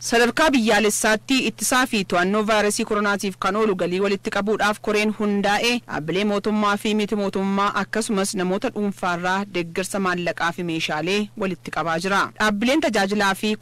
Sadarkaa biyyaalessaatti ittisaa fi to'annoo vaayirasii koronaatiif kan oolu galii walitti qabuudhaaf koreen hundaa'e dhaabbilee mootummaa fi miti mootummaa akkasumas namoota dhuunfaarraa deeggarsa maallaqaa fi meeshaalee walitti qabaa jira. Dhaabbileen tajaajilaa fi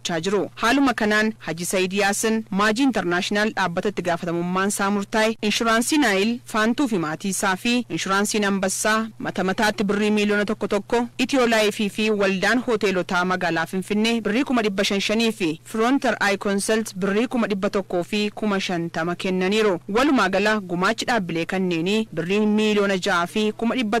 gochaa jiru. Haaluma kanaan Haji Said Yaasin maajii intarnaashinaal dhaabbata itti gaafatamummaan isaa murtaa'e inshuraansii Naayil faantuu fi maatii isaa fi inshuraansiin Ambassaa mata mataatti birrii miiliyoona tokko tokko Itiyoo Laayifii fi waldaan hoteelotaa magaalaa Finfinnee birrii kuma dhibba shan shanii fi Frontier Eye Consult birrii kuma dhibba tokkoo fi kuma shantama kennaniiru. Walumaa gala gumaachi dhaabbilee kanneenii birrii miiliyoona ja'a fi kuma dhibba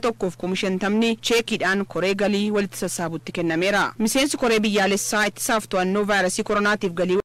tokkoof kuma shantamni cheekiidhaan koree galii walitti sassaabutti kennameera. Miseensi koree biyyaalessaa ittisaaf to'annoo naannoo vaayirasii koronaatiif galii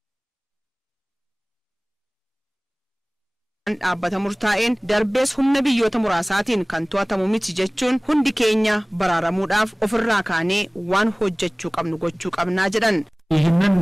dhaabbata murtaa'een darbees humna biyyoota muraasaatiin kan to'atamu miti jechuun hundi keenya baraaramuudhaaf ofirraa kaanee waan hojjechuu qabnu gochuu qabnaa jedhan. ይህንን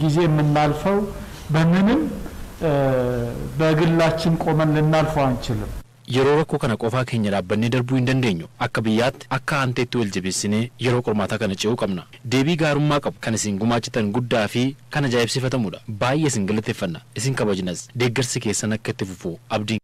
ጊዜ የምናልፈው በምንም በግላችን ቆመን ልናልፈው አንችልም። yeroo rakkoo kana qofaa keenya dhaabbannee darbuu hin dandeenyu akka biyyaatti akka aanteetti wal jabeessinee yeroo qormaataa kana ce'uu qabna deebii gaarummaa qabu kan isin gumaachitan guddaa fi kan ajaa'ibsiifatamudha baay'ee isin galateeffanna isin kabajnas deeggarsi keessan akka itti fufu abdiin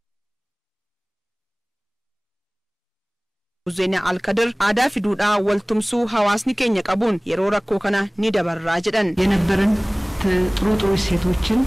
Huzzeena Alkadir aadaa fi duudhaa waltumsuu hawaasni keenya qabuun yeroo rakkoo kana ni dabarraa jedhan. የነበረን ጥሩ ጥሩ እሴቶችን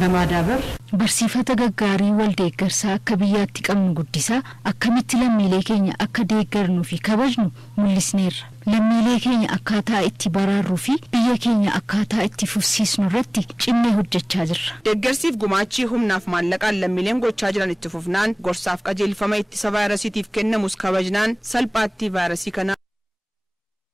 በማዳበር barsiifata gaggaarii wal deeggarsaa akka biyyaatti qabnu guddisaa akkamitti lammiilee keenya akka deeggarnuu fi kabajnu mul'isneerra lammiilee keenya akkaataa itti baraarruu fi biyya keenya akkaataa itti fufsiisnu irratti cimnee hojjechaa jirra. Deeggarsiif gumaachii humnaaf maallaqaan lammiileen gochaa jiran itti fufnaan gorsaaf qajeelfama ittisa vaayirasiitiif kennamus kabajnaan salphaatti vaayirasii kana